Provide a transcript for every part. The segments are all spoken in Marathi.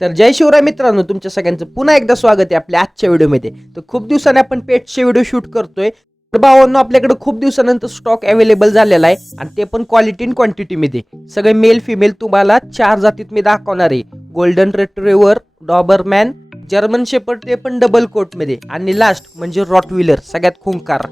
तर जय शिवराय मित्रांनो तुमच्या सगळ्यांचं पुन्हा एकदा स्वागत आहे आपल्या आजच्या व्हिडिओमध्ये. तर खूप दिवसांनी आपण पेटचे व्हिडिओ शूट करतोय. तर भावांनो आपल्याकडे खूप दिवसानंतर स्टॉक अवेलेबल झालेला आहे आणि ते पण क्वालिटी इन क्वांटिटीमध्ये सगळे मेल फिमेल तुम्हाला चार जातीत मी दाखवणार आहे. Golden retriever Doberman German shepherd ते पण डबल कोटमध्ये आणि लास्ट म्हणजे रॉट व्हीलर सगळ्यात खुंकार.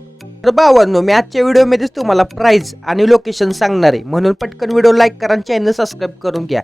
तर भावांनो मी आजच्या व्हिडिओमध्येच तुम्हाला प्राइस आणि लोकेशन सांगणार आहे. म्हणून पटकन व्हिडिओ लाईक करा आणि चॅनल सबस्क्राईब करून घ्या.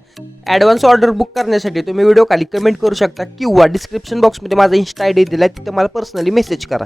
ॲडव्हान्स ऑर्डर बुक करण्यासाठी तुम्ही व्हिडिओ खाली कमेंट करू शकता किंवा डिस्क्रिप्शन बॉक्समध्ये माझा इन्स्टा आय डी दिला तिथे मला पर्सनली मेसेज करा.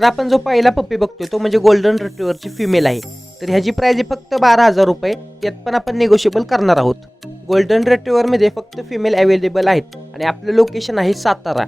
तर आपण जो पहिला पप्पी बघतोय तो म्हणजे गोल्डन रिट्रिव्हरची फिमेल आहे. तर ह्याची प्राइस आहे फक्त बारा हजार रुपये. यात पण आपण निगोशिएबल करणार आहोत. गोल्डन रिट्रीवरमध्ये फक्त फिमेल अवेलेबल आहेत आणि आपलं लोकेशन आहे सातारा.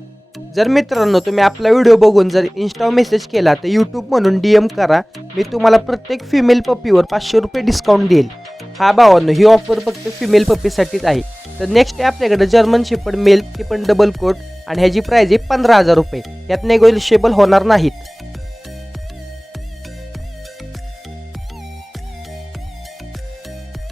जर मित्रांनो तुम्ही आपला व्हिडिओ बघून जर इंस्टा मेसेज केला तर यूट्यूब म्हणून डी एम करा. मी तुम्हाला प्रत्येक फिमेल पपीवर पाचशे रुपये डिस्काउंट देईल. हा भावांनो ही ऑफर फक्त फिमेल पपीसाठीच आहे. तर नेक्स्ट आहे आपल्याकडे जर्मन शेपड मेल ती पण डबल कोट आणि ह्याची प्राईज आहे पंधरा हजार रुपये. यात नेगोशिएबल होणार नाहीत.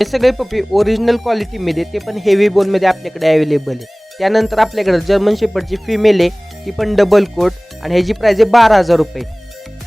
हे सगळे पपी ओरिजिनल क्वालिटीमध्ये ते पण हेवी बोनमध्ये आपल्याकडे अवेलेबल आहे. त्यानंतर आपल्याकडे जर्मन शेपटची फिमेल आहे ती पण डबल कोट आणि ह्याची प्राईज आहे बारा हजार रुपये.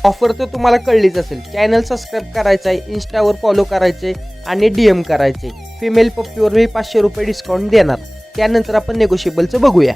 ऑफर तर तुम्हाला कळलीच असेल. चॅनल सबस्क्राईब करायचं आहे इन्स्टावर फॉलो करायचे आणि डी एम करायचे फिमेल पप्पीवर मी पाचशे रुपये डिस्काउंट देणार. त्यानंतर आपण नेगोशिएबलचं बघूया.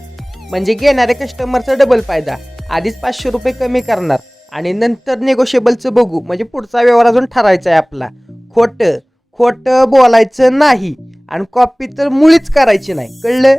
म्हणजे घेणाऱ्या कस्टमरचा डबल फायदा. आधीच पाचशे रुपये कमी करणार. आणि नंतर नेगोशिएबलचं बघू. म्हणजे पुढचा व्यवहार अजून ठरायचा आहे आपला. खोटं खोटं बोलायचं नाही. आणि कॉपी तर मुळीच करायची नाही. कळलं?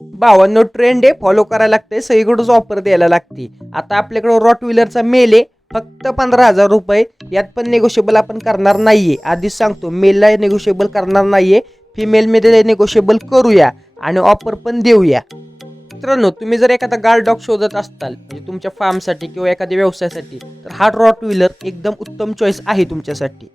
भावांनो ट्रेंड आहे फॉलो करायला लागते सगळीकडूनच ऑफर द्यायला लागते. आता आपल्याकडे रॉट व्हीलरचा मेल आहे फक्त पंधरा हजार रुपये. यात पण नेगोशिएबल आपण करणार नाहीये. आधीच सांगतो मेलला नेगोशिएबल करणार नाहीये. फिमेलमध्ये नेगोशिएबल करूया आणि ऑफर पण देऊया. मित्रांनो तुम्ही जर एखादा गार्ड डॉग शोधत असताल म्हणजे तुमच्या फार्मसाठी किंवा एखाद्या व्यवसायासाठी तर हा रॉट व्हीलर एकदम उत्तम चॉईस आहे तुमच्यासाठी.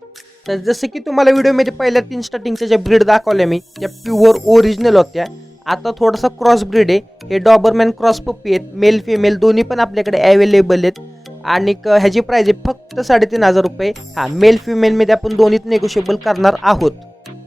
तर जसं की तुम्हाला व्हिडिओमध्ये पहिल्या तीन स्टार्टिंगच्या ज्या ब्रीड दाखवल्या मी त्या प्युअर ओरिजिनल होत्या. आता थोडासा क्रॉस ब्रीड आहे. हे डॉबरमॅन क्रॉस पप्पी आहेत. मेल फिमेल दोन्ही पण आपल्याकडे अवेलेबल आहेत. आणि क- ह्याची प्राईज आहे फक्त साडेतीन हजार रुपये. हा मेल फिमेलमध्ये आपण दोन्हीत नेगोशिएबल करणार आहोत.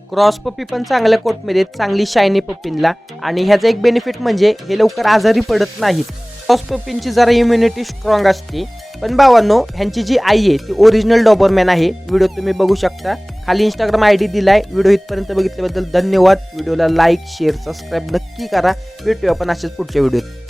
क्रॉस पप्पी पण चांगल्या कोटमध्ये आहेत, चांगली शायनी पप्पींला आणि ह्याचा एक बेनिफिट म्हणजे हे लवकर आजारी पडत नाहीत. क्रॉस पप्पींची जरा इम्युनिटी स्ट्रॉंग असते. पण भावांनो ह्यांची जी आई आहे ती ओरिजिनल डॉबरमॅन आहे. व्हिडिओ तुम्ही बघू शकता. खाली इंस्टाग्राम आय डी दिला आहे व्हिडिओ इथपर्यंत बघितल्याबद्दल धन्यवाद. व्हिडिओला लाईक शेअर सबस्क्राईब नक्की करा. भेटूया आपण असेच पुढच्या व्हिडिओत